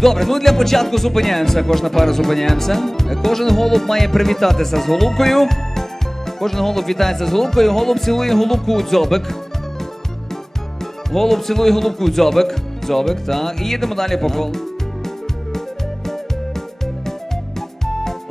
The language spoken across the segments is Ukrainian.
добре, ну для початку зупиняємося, кожна пара зупиняємося. Кожен голуб має привітатися з голубкою. Кожен голуб вітається з голубкою. Голуб цілує голубку у дзьобик. Голуб цілує голубку у дзьобик. Дзьобик, так. І їдемо далі по колу.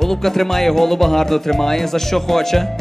Голубка тримає голуба, гарно тримає. За що хоче.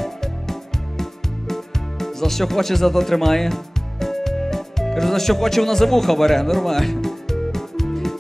За що хоче, за то тримає. Кажу, за що хоче, вона за вуха бере, нормально.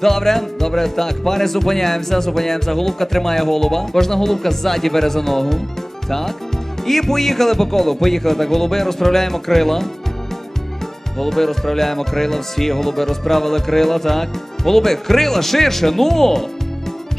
Добре, добре, так, пари зупиняємося, зупиняємося. Голубка тримає голуба. Кожна голубка ззаді бере за ногу. Так. І поїхали по колу. Поїхали так. Голуби розправляємо крила. Голуби розправляємо крила. Всі голуби розправили крила, так. Голуби, крила ширше, ну!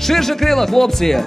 Ширше крила, хлопці.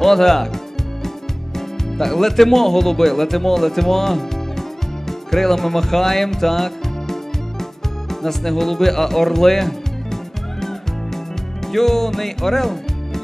Отак. Так, летимо, голуби, летимо, летимо. Крилами махаємо, так. У нас не голуби, а орли. Юний орел.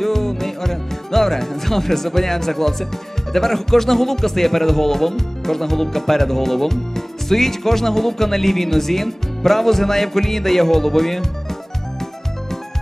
Юний орел. Добре, добре, зупиняємося, хлопці. Тепер кожна голубка стає перед голубом. Кожна голубка перед голубом. Стоїть кожна голубка на лівій нозі. Праву згинає в коліні, дає голубові.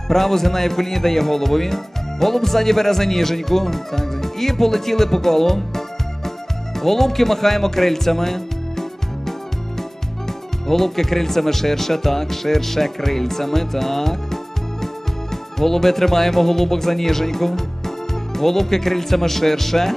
Праву згинає в коліні, дає голубові. Голуб ззаді бере за ніженьку. І полетіли по колу. Голубки махаємо крильцями. Голубки крильцями ширше, так, ширше крильцями, так. Голуби тримаємо голубок за ніженьку. Голубки крильцями ширше.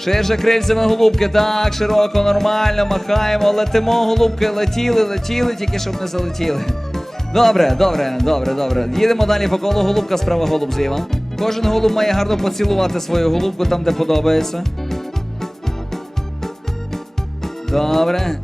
Ширше крильцями голубки, так, широко, нормально, махаємо, летимо, голубки, летіли, летіли, тільки щоб не залетіли. Добре, добре, добре, добре. Їдемо далі по колу голубка, справа голуб зліва. Кожен голуб має гарно поцілувати свою голубку там, де подобається. Добре.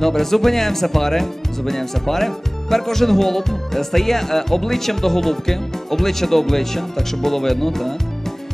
Добре, зупиняємося пари. Зупиняємося пари. Тепер кожен голуб е, стає е, обличчям до голубки, обличчя до обличчя, так щоб було видно, так.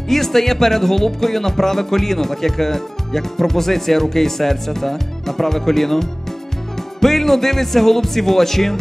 І стає перед голубкою на праве коліно, так як, е, як пропозиція руки і серця, так, на праве коліно. Пильно дивиться голубці в очі.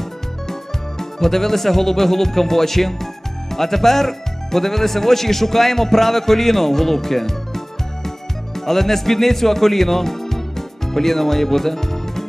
Подивилися голуби голубкам в очі. А тепер подивилися в очі і шукаємо праве коліно в голубки. Але не спідницю, а коліно. Коліно має бути.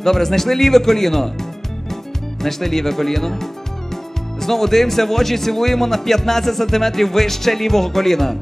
Добре, знайшли ліве коліно. Знайшли ліве коліно. Знову дивимося в очі, цілуємо на 15 см вище лівого коліна.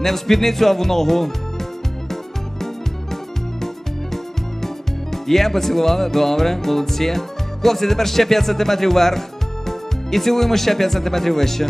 Не в спідницю, а в ногу. Є, поцілували? Добре, молодці. Хлопці, тепер ще 5 см вверх. І цілуємо ще 5 см вище.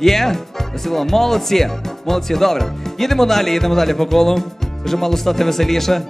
Є? Весело. Молодці. Молодці, добре. Їдемо далі, їдемо далі по колу. Вже мало стати веселіше.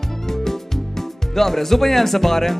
Добре, зупиняємося пари.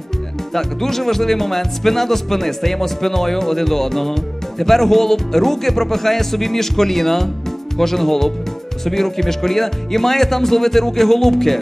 Так, дуже важливий момент. Спина до спини. Стаємо спиною один до одного. Тепер голуб руки пропихає собі між коліна. Кожен голуб. Собі руки між коліна. І має там зловити руки голубки.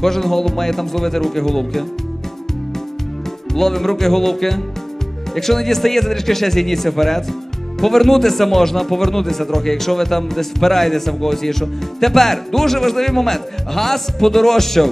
Кожен голуб має там зловити руки голубки. Ловимо руки голубки. Якщо не дістаєте, трішки ще зійдіться вперед. Повернутися можна, повернутися трохи, якщо ви там десь впираєтеся в когось іншого. Тепер дуже важливий момент. Газ подорожчав.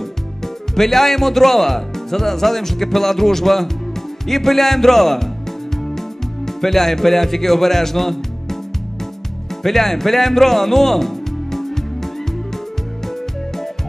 Пиляємо дрова. Зада- Згадуємо, що таке пила дружба. І пиляємо дрова. Пиляємо, пиляємо, тільки обережно. Пиляємо, пиляємо дрова, ну.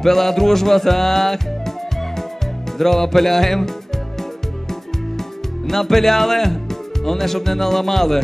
Пила дружба, так. Дрова пиляємо. Напиляли. Головне, щоб не наламали.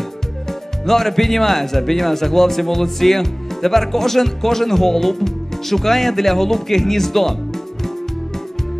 Добре, піднімаємося, піднімаємося, хлопці, молодці. Тепер кожен, кожен голуб шукає для голубки гніздо.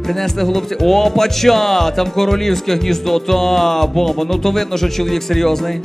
Принесли голубці. Опача! Там королівське гніздо, та бомба. Ну то видно, що чоловік серйозний.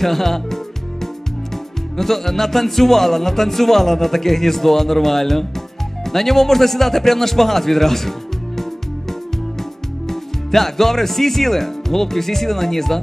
Та. Ну то натанцювала, натанцювала на таке гніздо нормально. На ньому можна сідати прямо на шпагат відразу. Так, добре, всі сіли. Голубки, всі сіли на гнізда.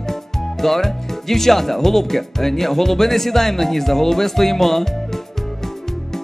Добре. Дівчата, голубки. Е, ні, голуби не сідаємо на гнізда, голуби стоїмо.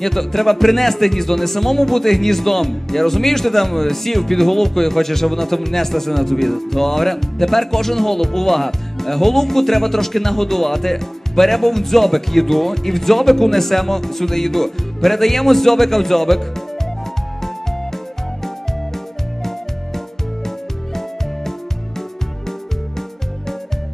Ні, то треба принести гніздо, не самому бути гніздом. Я розумію, що ти там е, сів під голубкою, хочеш, щоб вона там нестася на тобі. Добре. Тепер кожен голуб, увага. Е, Голубку треба трошки нагодувати. Беремо в дзьобик їду і в дзьобику несемо сюди їду. Передаємо з дзьобика в дзьобик.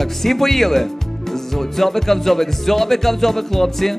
Так, всі поїли. Дзьобика в дзьобик, дзьобика в дзьобик, хлопці.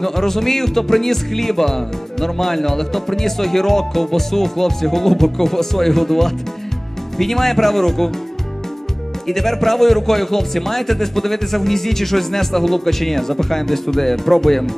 Ну, розумію, хто приніс хліба, нормально, але хто приніс огірок, ковбасу, хлопці, голубок ковбасою годувати. Піднімає праву руку. І тепер правою рукою, хлопці, маєте десь подивитися в гнізді, чи щось знесла голубка чи ні. Запихаємо десь туди, пробуємо.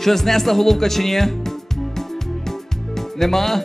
Щось знесла голубка чи ні? Нема?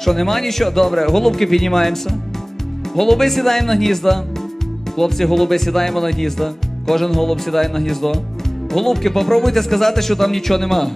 Що, нема нічого? Добре, голубки піднімаємося. Голуби сідаємо на гнізда. Хлопці, голуби сідаємо на гнізда. Кожен голуб сідає на гніздо. Голубки, попробуйте сказати, що там нічого нема.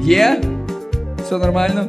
Є? Все нормально?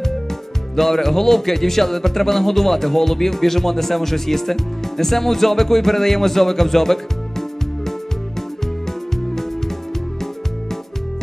Добре, голубки, дівчата, тепер треба нагодувати голубів. Біжимо, несемо щось їсти. Несемо в дзьобику і передаємо з дзьобика в дзьобик.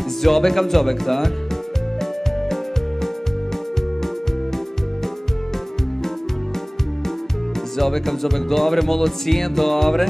Дзьобика в дзьобик, так. З дзьобика дзьобик. Добре, молодці, добре.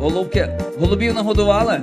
Голубки, голубів нагодували?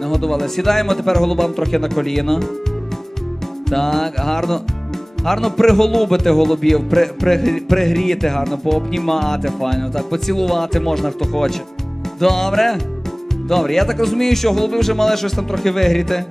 Нагодували. Сідаємо тепер голубам трохи на коліна. Так, гарно. Гарно приголубити голубів, при, при- пригріти гарно, пообнімати файно, так, поцілувати можна, хто хоче. Добре? Добре, я так розумію, що голуби вже мали щось там трохи вигріти.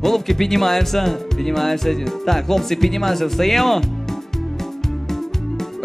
Голубки, піднімаємося, піднімаємося. Так, хлопці, піднімаємося, встаємо.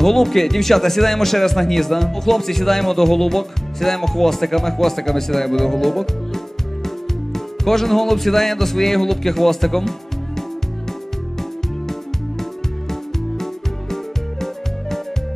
Голубки, дівчата, сідаємо ще раз на гнізда. У хлопці сідаємо до голубок, сідаємо хвостиками, хвостиками сідаємо до голубок. Кожен голуб сідає до своєї голубки хвостиком.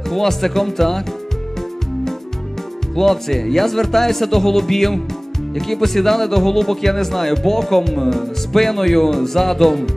Хвостиком, так. Хлопці, я звертаюся до голубів, які посідали до голубок, я не знаю, боком, е, спиною, задом.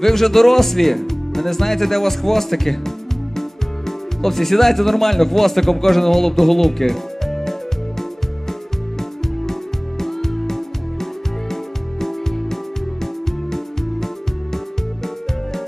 Ви вже дорослі. Ви не знаєте, де у вас хвостики. Хлопці, сідайте нормально, хвостиком кожен голуб до голубки.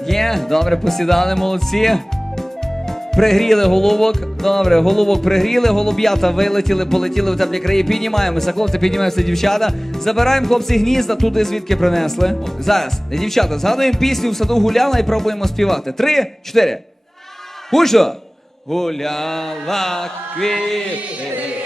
Є, добре, посідали, молодці. Пригріли голубок. Добре, голубок пригріли, голуб'ята вилетіли, полетіли в теплі краї. Піднімаємося, хлопці, піднімаємося, дівчата. Забираємо хлопці гнізда туди, звідки принесли. Зараз, дівчата, згадуємо пісню в саду гуляла і пробуємо співати. Три, чотири. Гучно! Гуляла квіти.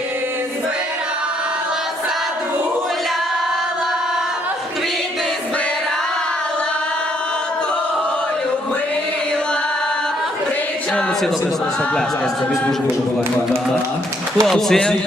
Квіти збирала, кого любила, Молодці, добре, запляскаємо собі дуже дуже. Хлопці,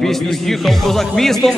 пісню «Їхав козак містом».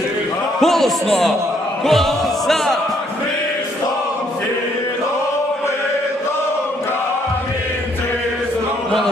Голосно! Козак!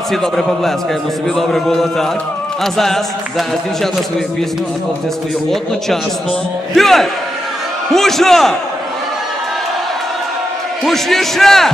Молодці, добре поблескаємо собі, добре було так. А зараз, зараз дівчата свою пісню, а хлопці свою одночасно. Давай! Гучно! Гучніше!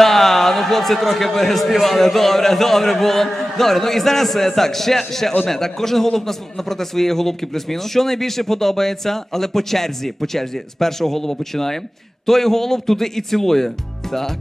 Так, ну хлопці трохи переспівали. Добре, добре було. Добре, ну і зараз е, так, ще, ще одне. Так, кожен голуб нас- напроти своєї голубки плюс-мінус. Що найбільше подобається, але по черзі, по черзі, з першого голуба починаємо. Той голуб туди і цілує. Так.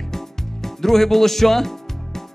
Друге було що?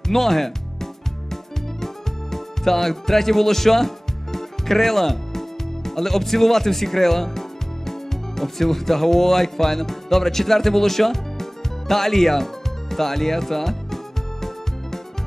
Ноги. Так, третє було що? Крила. Але обцілувати всі крила. Обцілувати. Ой, файно. Добре, четверте було що? Талія. Талія, так.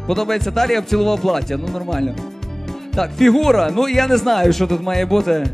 Подобається талія, обцілував плаття. Ну, нормально. Так, фігура. Ну, я не знаю, що тут має бути.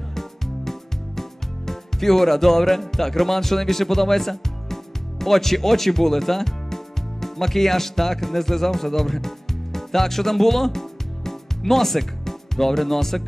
Фігура, добре. Так, Роман, що найбільше подобається? Очі, очі були, так? Макіяж, так, не злизав, все добре. Так, що там було? Носик. Добре, носик.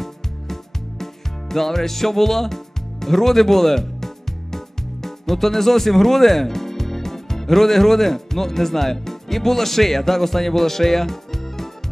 Добре, що було? Груди були. Ну то не зовсім груди. Груди, груди? Ну, не знаю. І була шия, так, остання була шия.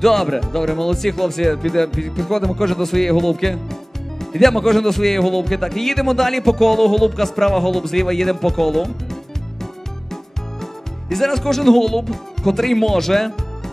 Добре, добре, молодці, хлопці. Піде, під- підходимо кожен до своєї голубки. Йдемо кожен до своєї голубки. Так, і їдемо далі по колу. Голубка справа, голуб зліва, їдемо по колу. І зараз кожен голуб, котрий може,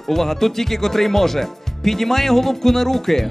увага, тут тільки котрий може, піднімає голубку на руки.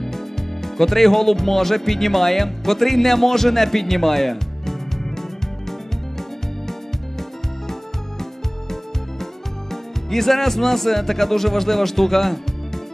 Котрий голуб може, піднімає, котрий не може, не піднімає. І зараз у нас е, така дуже важлива штука.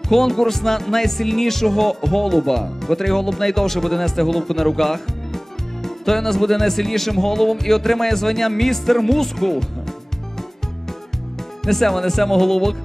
конкурс на найсильнішого голуба. Котрий голуб найдовше буде нести голубку на руках. Той у нас буде найсильнішим голубом і отримає звання містер Мускул. Несемо, несемо голубок.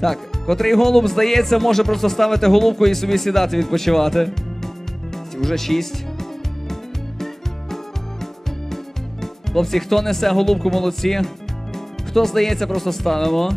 Так, котрий голуб, здається, може просто ставити голубку і собі сідати відпочивати. Уже шість. Хлопці, хто несе голубку, молодці. Хто здається, просто ставимо.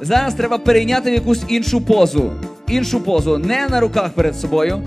Зараз треба перейняти якусь іншу позу. Іншу позу. Не на руках перед собою.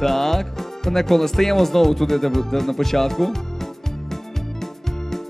Так. Не коло стаємо знову туди, де, де на початку.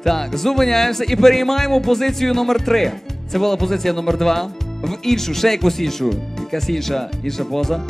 Так, зупиняємося і переймаємо позицію номер 3. Це була позиція номер 2. В іншу, ще якусь іншу. Якась інша, інша поза.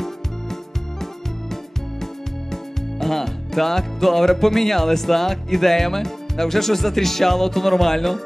Ага, так, добре, помінялись, так, ідеями. Так, вже щось затріщало, то нормально.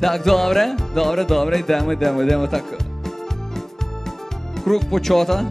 Так, добре, добре, добре, йдемо, йдемо, йдемо. Так. Круг почота.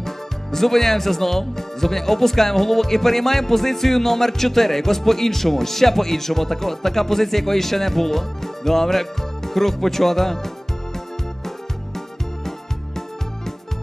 Зупиняємося знову. Зупиня... Опускаємо голову і переймаємо позицію номер 4. Якось по-іншому. Ще по-іншому. Тако... Така позиція, якої ще не було. Добре. Круг почота.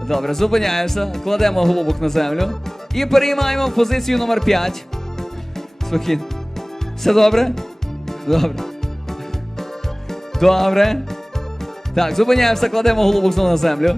Добре, зупиняємося, кладемо голубок на землю і переймаємо позицію номер 5. Спокійно. Все добре? Добре. Добре. Так, зупиняємося, кладемо голубок знову на землю.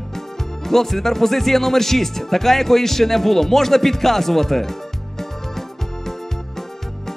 Хлопці, тепер позиція номер 6. Така, якої ще не було. Можна підказувати.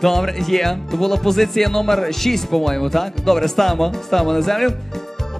Добре, є. То була позиція номер 6, по-моєму, так? Добре, ставимо. Ставимо на землю.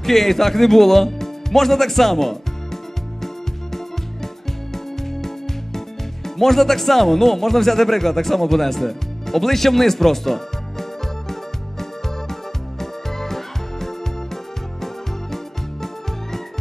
Окей, так не було. Можна так само. Можна так само, ну, можна взяти приклад, так само понести. Обличчя вниз просто.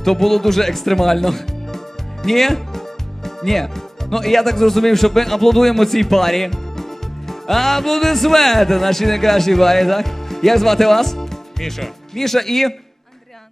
То було дуже екстремально. Ні? Ні. Ну, я так зрозумів, що ми аплодуємо цій парі. Аплодисменти нашій найкращій парі, так? Як звати вас? Міша, Міша і. Андріан.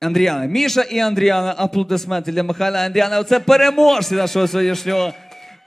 Андріана. Міша і Андріана. Аплодисменти для Михайла Андріана. Оце переможці нашого сьогоднішнього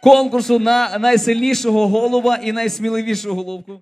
конкурсу на найсильнішого голуба і найсміливішу голубку.